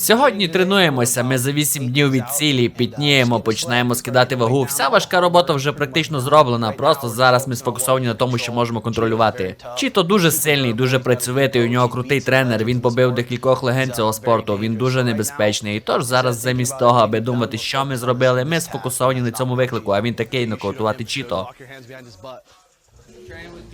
Сьогодні тренуємося. Ми за 8 днів від цілі пітніємо, починаємо скидати вагу. Вся важка робота вже практично зроблена. Просто зараз ми сфокусовані на тому, що можемо контролювати. Чіто дуже сильний, дуже працьовитий. У нього крутий тренер. Він побив декількох легенд цього спорту. Він дуже небезпечний. Тож зараз, замість того, аби думати, що ми зробили, ми сфокусовані на цьому виклику. А він такий нокаутувати Чіто.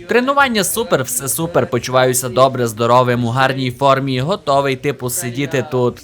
Тренування супер, все супер. Почуваюся добре, здоровим, у гарній формі, готовий типу сидіти тут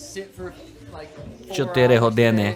4 години.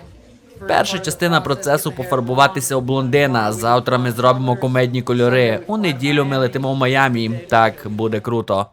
Перша частина процесу пофарбуватися у блондина. Завтра ми зробимо комедні кольори. У неділю ми летимо в Майамі. Так, буде круто.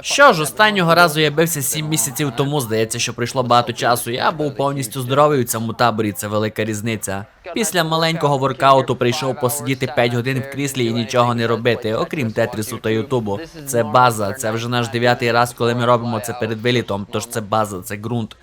Що ж, останнього разу я бився 7 місяців тому. Здається, що пройшло багато часу. Я був повністю здоровий у цьому таборі. Це велика різниця. Після маленького воркауту прийшов посидіти 5 годин в кріслі і нічого не робити, окрім тетрісу та ютубу. Це база. Це вже наш дев'ятий раз, коли ми робимо це перед вилітом. Тож це база, це ґрунт.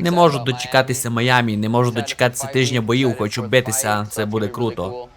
Не можу дочекатися Майамі, не можу дочекатися тижня боїв, хочу битися. Це буде круто.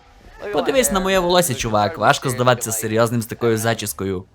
Подивись на моє волосся, чувак. Важко здаватися серйозним з такою зачіскою.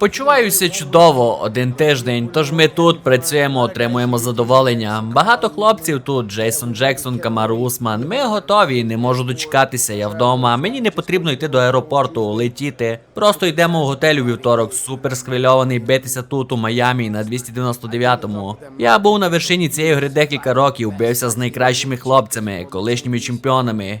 Почуваюся чудово один тиждень, тож ми тут працюємо, отримуємо задоволення. Багато хлопців тут, Джейсон Джексон, Камару Усман. Ми готові, не можу дочекатися. Я вдома. Мені не потрібно йти до аеропорту, летіти. Просто йдемо в готель у вівторок. Супер схвильований битися тут, у Майамі, на 299-му. Я був на вершині цієї гри декілька років, бився з найкращими хлопцями, колишніми чемпіонами.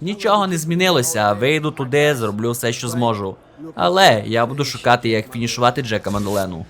Нічого не змінилося. Вийду туди, зроблю все, що зможу. Але я буду шукати, як фінішувати Джека Мандолену.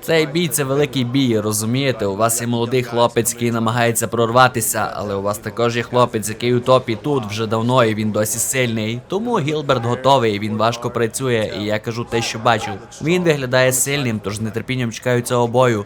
Цей бій це великий бій, розумієте? У вас є молодий хлопець, який намагається прорватися, але у вас також є хлопець, який у топі тут вже давно і він досі сильний. Тому Гілберт готовий, він важко працює, і я кажу те, що бачу. Він виглядає сильним, тож з нетерпінням чекаю цього бою.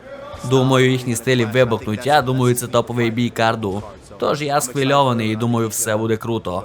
Думаю, їхні стилі вибухнуть. Я думаю, це топовий бій карду. Тож я схвильований і думаю, все буде круто.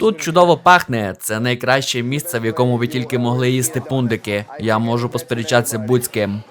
Тут чудово пахне. Це найкраще місце, в якому ви тільки могли їсти пундики. Я можу посперечатися будь з ким.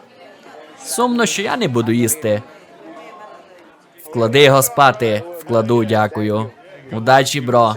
Сумно, що я не буду їсти. Вклади його спати. Вкладу, дякую. Удачі, бро.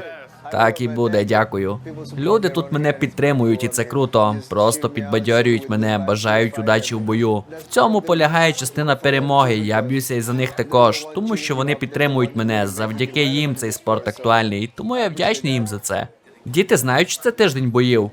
Так і буде, дякую. Люди тут мене підтримують, і це круто. Просто підбадьорюють мене, бажають удачі в бою. В цьому полягає частина перемоги. Я б'юся і за них також, тому що вони підтримують мене. Завдяки їм цей спорт актуальний, тому я вдячний їм за це. Діти знають, що це тиждень боїв.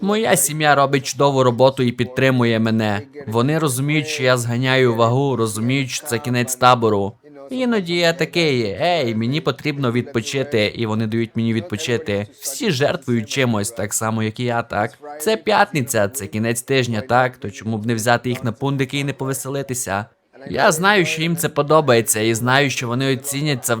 Моя сім'я робить чудову роботу і підтримує мене. Вони розуміють, що я зганяю вагу, розуміють, що це кінець табору. Іноді я такий, ей, мені потрібно відпочити, і вони дають мені відпочити. Всі жертвують чимось, так само, як і я, так. Це п'ятниця, це кінець тижня, так. То чому б не взяти їх на пундики і не повеселитися? Я знаю, що їм це подобається, і знаю, що вони оцінять це в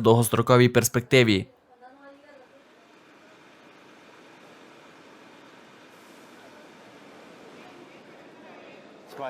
довгостроковій перспективі.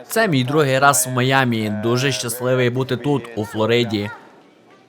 Це мій другий раз у Майамі. Дуже щасливий бути тут, у Флориді.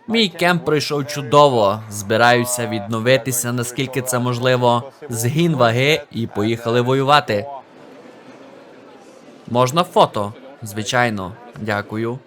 Мій кемп пройшов чудово. Збираюся відновитися, наскільки це можливо. Згін ваги і поїхали воювати. Можна фото? Звичайно, дякую.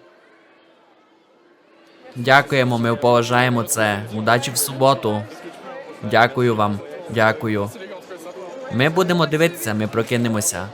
Дякуємо, ми поважаємо це. Удачі в суботу. Дякую вам. Дякую. Ми будемо дивитися, ми прокинемося.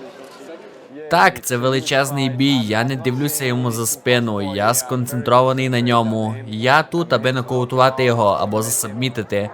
Так, це величезний бій. Я не дивлюся йому за спину. Я сконцентрований на ньому. Я тут, аби нокаутувати його або засабмітити.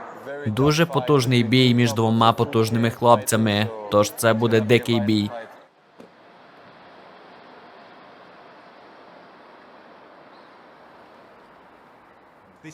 Дуже потужний бій між двома потужними хлопцями. Тож це буде дикий бій.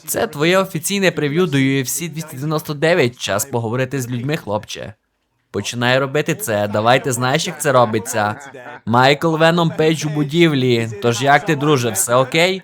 Це твоє офіційне прев'ю до UFC 299. Час поговорити з людьми, хлопче. Починай робити це. Давай ти знаєш, як це робиться. Майкл Веном Пейдж у будівлі. Тож як ти, друже, все окей?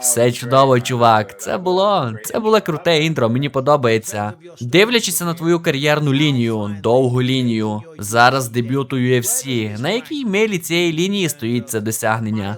Все чудово, чувак. Це було. Це було круте інтро, мені подобається. Дивлячись на твою кар'єрну лінію, довгу лінію. Зараз дебют у UFC. На якій милі цієї лінії стоїть це досягнення?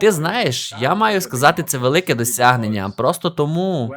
Ти знаєш, я маю сказати це велике досягнення. Просто тому,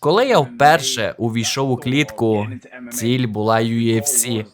коли я вперше увійшов у клітку, ціль була UFC.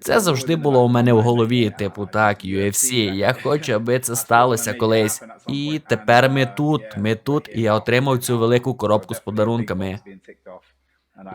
Це завжди було у мене в голові. Типу, так, UFC. Я хочу, аби це сталося колись. І тепер ми тут. Ми тут, і я отримав цю велику коробку з подарунками.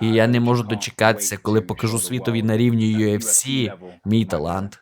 І я не можу дочекатися, коли покажу світові на рівні UFC мій талант.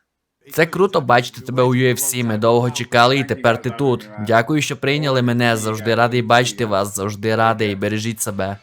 Це круто бачити тебе у UFC. Ми довго чекали, і тепер ти тут. Дякую, що прийняли мене. Завжди радий бачити вас, завжди радий. Бережіть себе.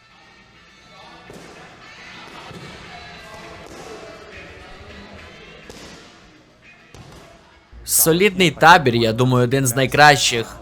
Солідний табір, я думаю, один з найкращих.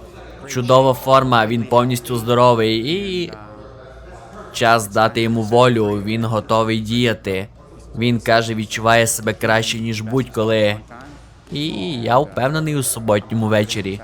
Чудова форма, він повністю здоровий і. Час дати йому волю, він готовий діяти. Він каже, відчуває себе краще, ніж будь-коли. І я впевнений у суботньому вечорі.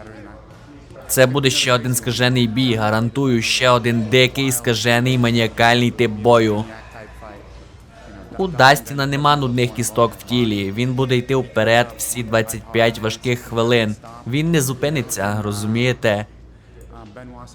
Це буде ще один скажений бій, гарантую, ще один дикий, скажений маніакальний тип бою. У Дастіна нема нудних кісток в тілі. Він буде йти вперед всі 25 важких хвилин. Він не зупиниться, розумієте?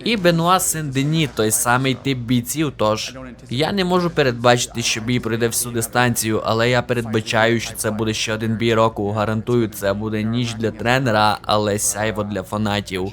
І Бенуа Сен-Дені той самий тип бійців. Тож я не можу передбачити, що бій пройде всю дистанцію, але я передбачаю, що це буде ще один бій року. Гарантую, це буде ніч для тренера, але сяйво для фанатів.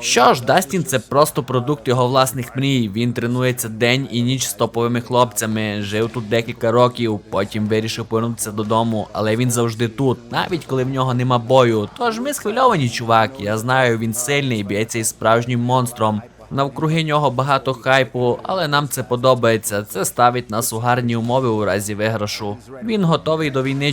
Що ж, Дастін це просто продукт його власних мрій. Він тренується день і ніч з топовими хлопцями. Жив тут декілька років, потім вирішив повернутися додому, але він завжди тут, навіть коли в нього нема бою. Тож ми схвильовані, чувак. Я знаю, він сильний, б'ється із справжнім монстром. Навкруги нього багато хайпу, але нам це подобається. Це ставить нас у гарні умови у разі виграшу. Він готовий до війни,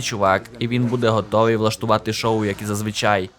чувак, і він буде готовий влаштувати шоу, як і зазвичай.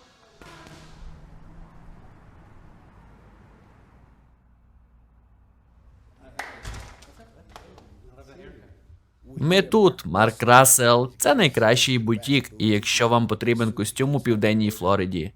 Ми тут, Марк Рассел. Це найкращий бутік, і якщо вам потрібен костюм у південній Флориді.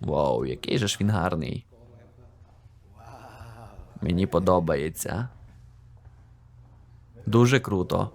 Вау, який же ж він гарний. Мені подобається. Дуже круто.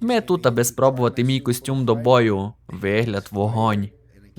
Ми тут, аби спробувати мій костюм до бою. Вигляд вогонь.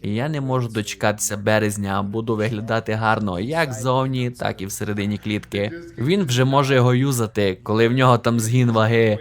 І я не можу дочекатися березня, буду виглядати гарно як ззовні, так і всередині клітки. Він вже може його юзати, коли в нього там згін ваги.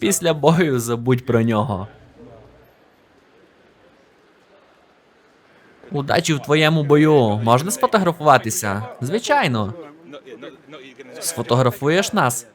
Після бою забудь про нього. Удачі в твоєму бою. Можна сфотографуватися? Звичайно. Сфотографуєш нас?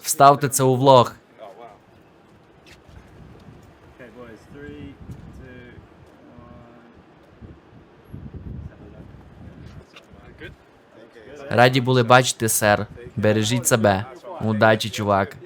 Вставте це у влог. Раді були бачити, сер. Бережіть себе. Удачі, чувак.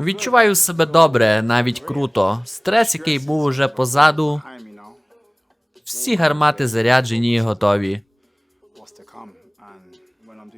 Відчуваю себе добре, навіть круто. Стрес, який був уже позаду. Всі гармати заряджені і готові.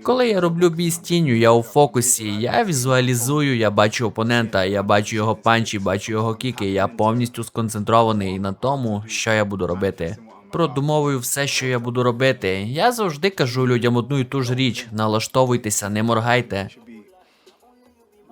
Коли я роблю бій з тінню, я у фокусі. Я візуалізую, я бачу опонента, я бачу його панчі, бачу його кіки. Я повністю сконцентрований на тому, що я буду робити. Продумовую все, що я буду робити. Я завжди кажу людям одну і ту ж річ: налаштовуйтеся, не моргайте.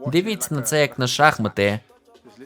Дивіться на це як на шахмати.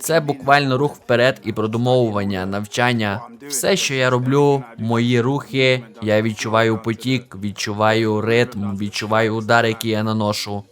Це буквально рух вперед і продумовування, навчання. Все, що я роблю, мої рухи, я відчуваю потік, відчуваю ритм, відчуваю удар, який я наношу.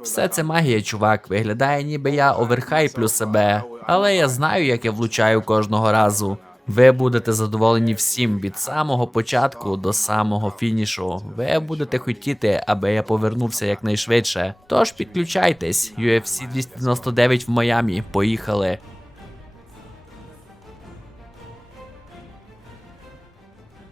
Все це магія, чувак. Виглядає, ніби я оверхайплю себе, але я знаю, як я влучаю кожного разу. Ви будете задоволені всім від самого початку до самого фінішу. Ви будете хотіти, аби я повернувся якнайшвидше. Тож підключайтесь, UFC 299 в Майамі. Поїхали.